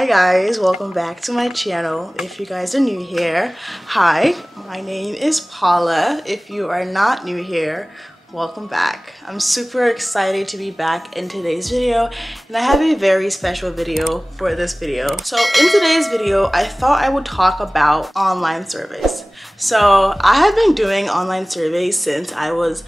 Hi guys, welcome back to my channel. If you guys are new here, hi, my name is Paula. If you are not new here, welcome back. I'm super excited to be back in today's video and I have a very special video for this video. So in today's video, I thought I would talk about online surveys. So I have been doing online surveys since I was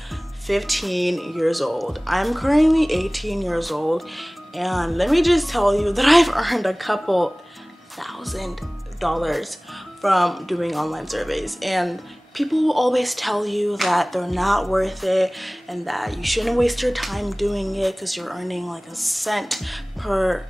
15 years old. I'm currently 18 years old and let me just tell you that I've earned a couple thousand dollars from doing online surveys. And people will always tell you that they're not worth it and that you shouldn't waste your time doing it because you're earning like a cent per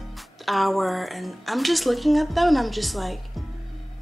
hour. And I'm just looking at them and I'm just like,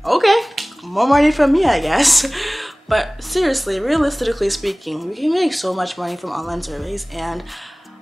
okay, more money from me, I guess. But seriously, realistically speaking, we can make so much money from online surveys and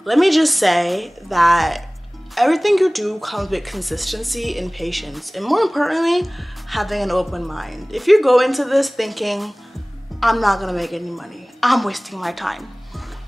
let me just say that everything you do comes with consistency and patience, and more importantly, having an open mind. If you go into this thinking, I'm not gonna make any money, I'm wasting my time,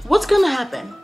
what's gonna happen?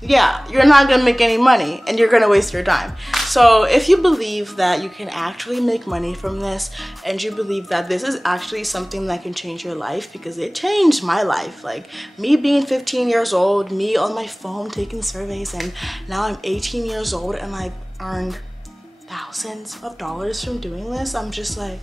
Yeah, you're not gonna make any money and you're gonna waste your time. So if you believe that you can actually make money from this and you believe that this is actually something that can change your life because it changed my life. Like me being 15 years old, me on my phone taking surveys and now I'm 18 years old and I've earned thousands of dollars from doing this. I'm just like,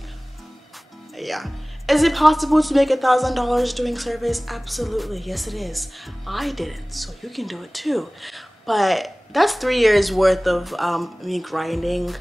yeah. Is it possible to make a thousand dollars doing surveys? Absolutely, yes it is. I did it, so you can do it too. But that's three years worth of um, me grinding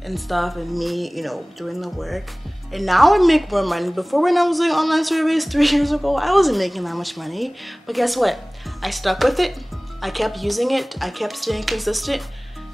and stuff and me, you know, doing the work. And now I make more money. Before when I was doing online surveys three years ago, I wasn't making that much money. But guess what? I stuck with it. I kept using it. I kept staying consistent.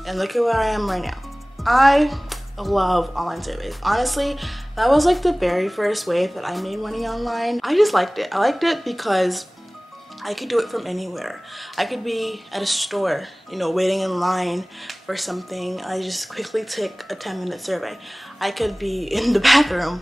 And look at where I am right now. I love online surveys. Honestly, that was like the very first way that I made money online. I just liked it. I liked it because I could do it from anywhere. I could be at a store, you know, waiting in line for something. I just quickly take a 10 minute survey. I could be in the bathroom,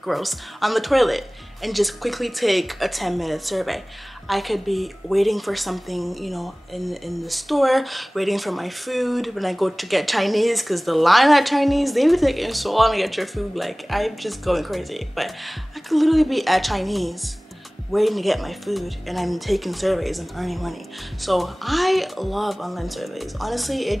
gross, on the toilet and just quickly take a 10 minute survey. I could be waiting for something, you know, in, in the store, waiting for my food when I go to get Chinese because the line at Chinese, they be taking so long to get your food. Like, I'm just going crazy. But I could literally be at Chinese waiting to get my food and I'm taking surveys and earning money. So I love online surveys. Honestly, it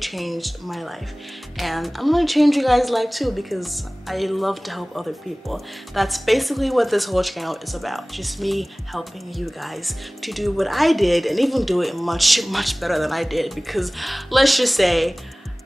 changed my life and I'm gonna change you guys' life too because I love to help other people. That's basically what this whole channel is about. Just me helping you guys to do what I did and even do it much, much better than I did because let's just say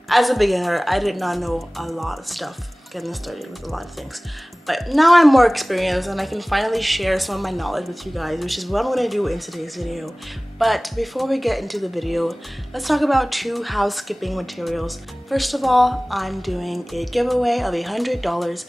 as a beginner, I did not know a lot of stuff getting started with a lot of things. But now I'm more experienced and I can finally share some of my knowledge with you guys, which is what I'm gonna do in today's video. But before we get into the video, let's talk about two housekeeping materials. First of all, I'm doing a giveaway of $100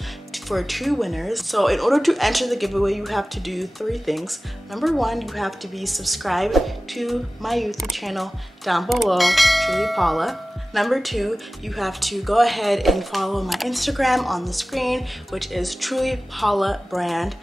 for two winners. So in order to enter the giveaway, you have to do three things. Number one, you have to be subscribed to my YouTube channel down below, Truly Paula. Number two, you have to go ahead and follow my Instagram on the screen, which is Truly Paula Brand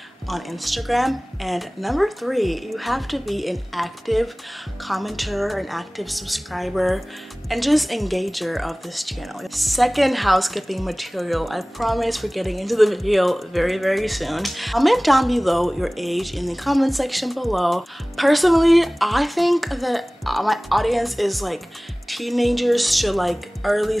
on Instagram. And number three, you have to be an active commenter, an active subscriber, and just engager of this channel. Second housekeeping material, I promise we're getting into the video very, very soon. Comment down below your age in the comment section below. Personally, I think that my audience is like teenagers to like early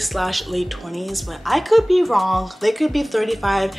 slash late 20s, but I could be wrong. They could be 35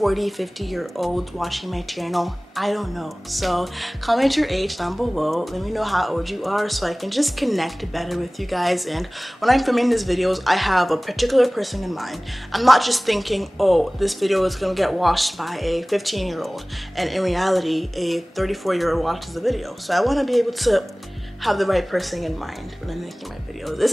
40 50 year old watching my channel? I don't know. So comment your age down below. Let me know how old you are so i can just connect better with you guys. And when i'm filming these videos i have a particular person in mind. I'm not just thinking oh this video is gonna get watched by a 15 year old and in reality a 34 year old watches the video. So i want to be able to have the right person in mind when I'm making my videos. This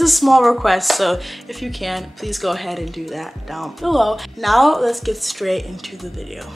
is a small request, so if you can, please go ahead and do that down below. Now let's get straight into the video.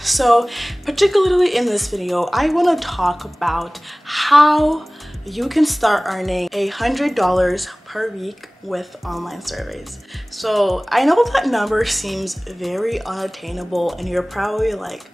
So particularly in this video, I want to talk about how you can start earning a $100 per week with online surveys. So I know that number seems very unattainable and you're probably like,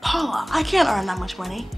Paula, I can't earn that much money.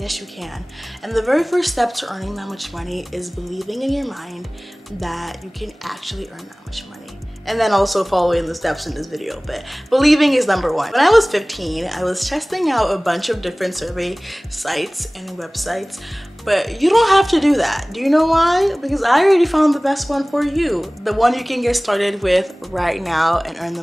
Yes, you can. And the very first step to earning that much money is believing in your mind that you can actually earn that much money. And then also following the steps in this video. But believing is number one. When I was 15, I was testing out a bunch of different survey sites and websites, but you don't have to do that. Do you know why? Because I already found the best one for you. The one you can get started with right now and earn the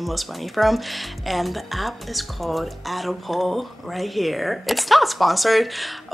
most money from. And the app is called Attapoll right here. It's not sponsored,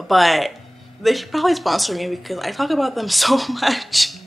but they should probably sponsor me because I talk about them so much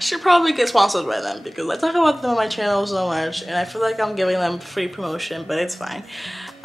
should probably get sponsored by them because I talk about them on my channel so much and I feel like I'm giving them free promotion, but it's fine.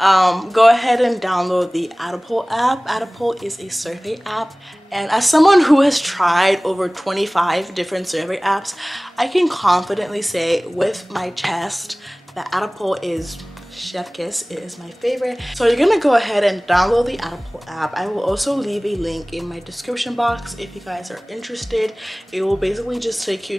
Um, go ahead and download the Attapoll app. Attapoll is a survey app and as someone who has tried over 25 different survey apps, I can confidently say with my chest that Attapoll is chef kiss is my favorite. So you're gonna go ahead and download the Attapoll app. I will also leave a link in my description box if you guys are interested. It will basically just take you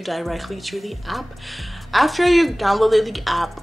directly to the app. After you downloaded the app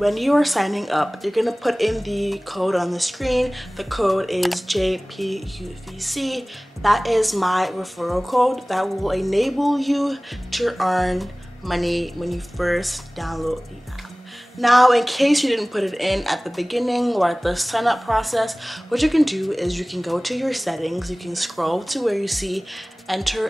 when you are signing up you're gonna put in the code on the screen. The code is jpuvz that is my referral code that will enable you to earn money when you first download the app now, in case you didn't put it in at the beginning or at the sign up process, what you can do is you can go to your settings, you can scroll to where you see enter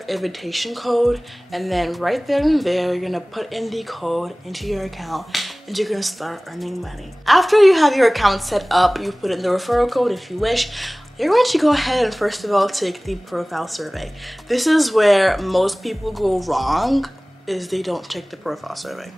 invitation code, and then right there and there, you're gonna put in the code into your account and you're gonna start earning money. After you have your account set up, you put in the referral code if you wish, you're going to go ahead and first of all take the profile survey. This is where most people go wrong is they don't take the profile survey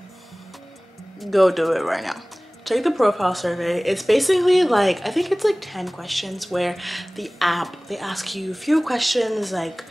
go do it right now. Take the profile survey. It's basically like i think it's like 10 questions where the app they ask you a few questions like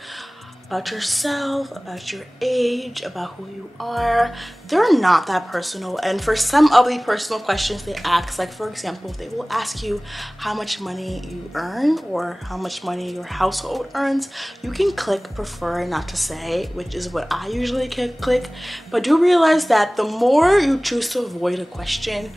about yourself, about your age, about who you are. They're not that personal. And for some of the personal questions they ask, like for example, they will ask you how much money you earn or how much money your household earns. You can click prefer not to say, which is what I usually click. But do realize that the more you choose to avoid a question,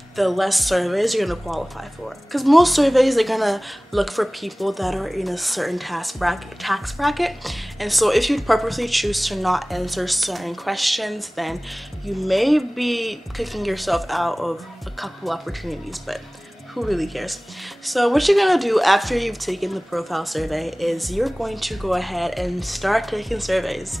the less surveys you're gonna qualify for. Because most surveys they're gonna look for people that are in a certain tax bracket, tax bracket. And so if you purposely choose to not answer certain questions, then you may be kicking yourself out of a couple opportunities, but who really cares? So what you're gonna do after you've taken the profile survey is you're going to go ahead and start taking surveys.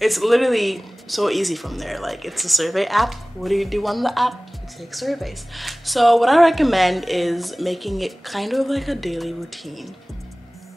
It's literally so easy from there. Like it's a survey app. What do you do on the app? Take surveys. So what I recommend is making it kind of like a daily routine.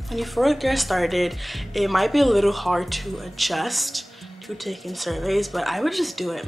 When you first get started, it might be a little hard to adjust to taking surveys, but I would just do it.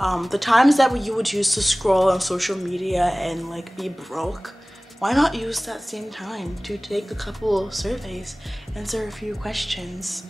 Um, the times that you would use to scroll on social media and like be broke, why not use that same time to take a couple surveys, answer a few questions?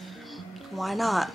Why not?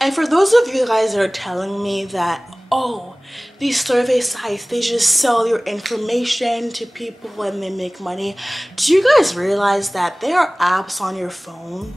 And for those of you guys that are telling me that oh, these survey sites, they just sell your information to people and they make money. Do you guys realize that there are apps on your phone?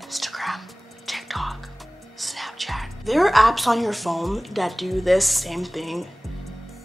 Instagram, TikTok, Snapchat. There are apps on your phone that do this same thing,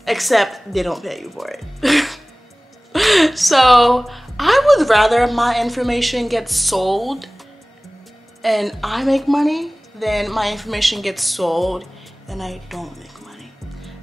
except they don't pay you for it. so I would rather my information get sold and I make money than my information gets sold and I don't make money.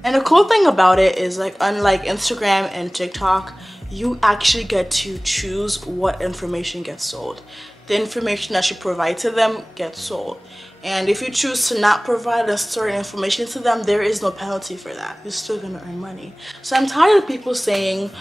And the cool thing about it is like unlike Instagram and TikTok, you actually get to choose what information gets sold. The information that you provide to them gets sold. And if you choose to not provide a certain information to them, there is no penalty for that. You're still gonna earn money. So I'm tired of people saying,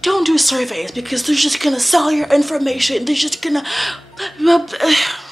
don't do surveys because they're just gonna sell your information. They're just gonna...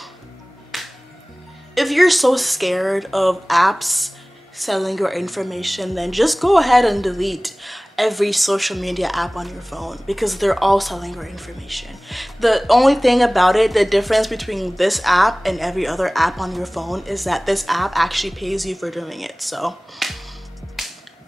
If you're so scared of apps selling your information, then just go ahead and delete every social media app on your phone because they're all selling your information. The only thing about it, the difference between this app and every other app on your phone is that this app actually pays you for doing it. So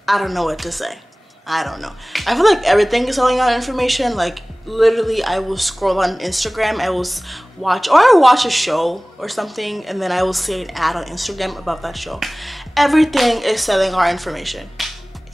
I don't know what to say. I don't know. I feel like everything is selling out information. Like literally I will scroll on Instagram, I will watch or I watch a show or something and then I will see an ad on Instagram about that show everything is selling our information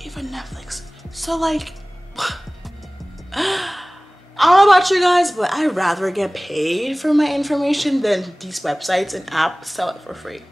even netflix so like I don't know about you guys, but I'd rather get paid for my information than these websites and apps sell it for free.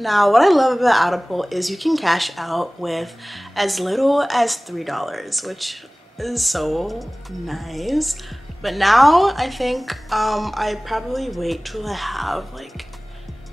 Now, what I love about Attapoll is you can cash out with as little as $3, which is so nice. But now I think um, I probably wait till I have like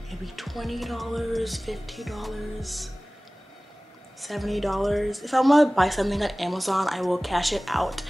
maybe $20, $50, $70. If I want to buy something on Amazon, I will cash it out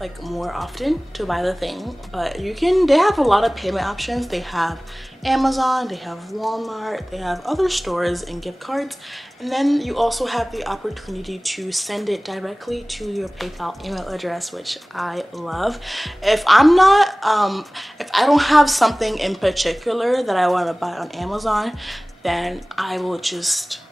like more often to buy the thing but you can they have a lot of payment options. They have amazon they have walmart they have other stores and gift cards. And then you also have the opportunity to send it directly to your paypal email address which i love. If i'm not um if i don't have something in particular that i want to buy on amazon then i will just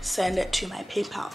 send it to my paypal.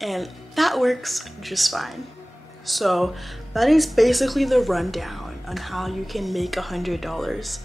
And that works just fine so that is basically the rundown on how you can make a hundred dollars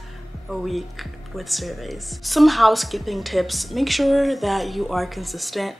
a week with surveys. Some housekeeping tips. Make sure that you are consistent.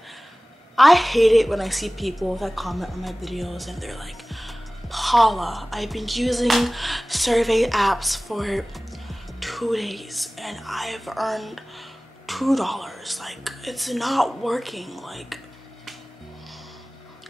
I hate it when i see people that comment on my videos and they're like paula i've been using survey apps for two days and i've earned two dollars. Like it's not working. Like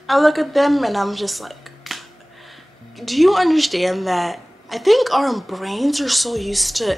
i look at them and i'm just like do you understand that I think our brains are so used to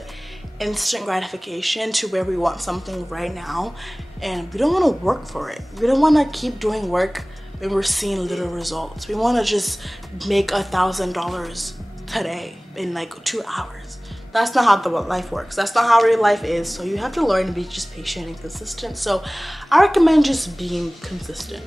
instant gratification to where we want something right now and we don't want to work for it. We don't want to keep doing work when we're seeing little results. We want to just make a thousand dollars today in like two hours. That's not how the life works. That's not how real life is. So you have to learn to be just patient and consistent. So I recommend just being consistent.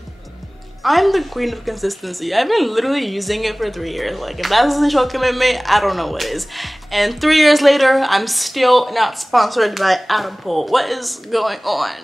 I'm the queen of consistency. I've been literally using it for three years. Like if that doesn't show commitment, I don't know what is. And three years later, I'm still not sponsored by Attapoll. What is going on?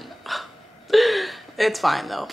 it's fine though.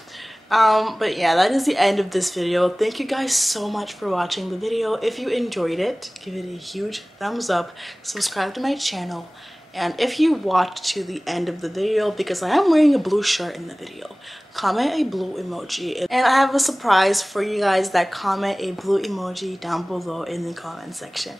Um, but yeah, that is the end of this video. Thank you guys so much for watching the video. If you enjoyed it, give it a huge thumbs up. Subscribe to my channel and if you watch to the end of the video because I am wearing a blue shirt in the video comment a blue emoji. And I have a surprise for you guys that comment a blue emoji down below in the comment section.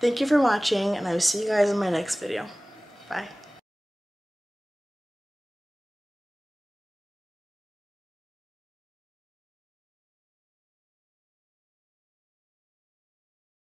Thank you for watching and I will see you guys in my next video. Bye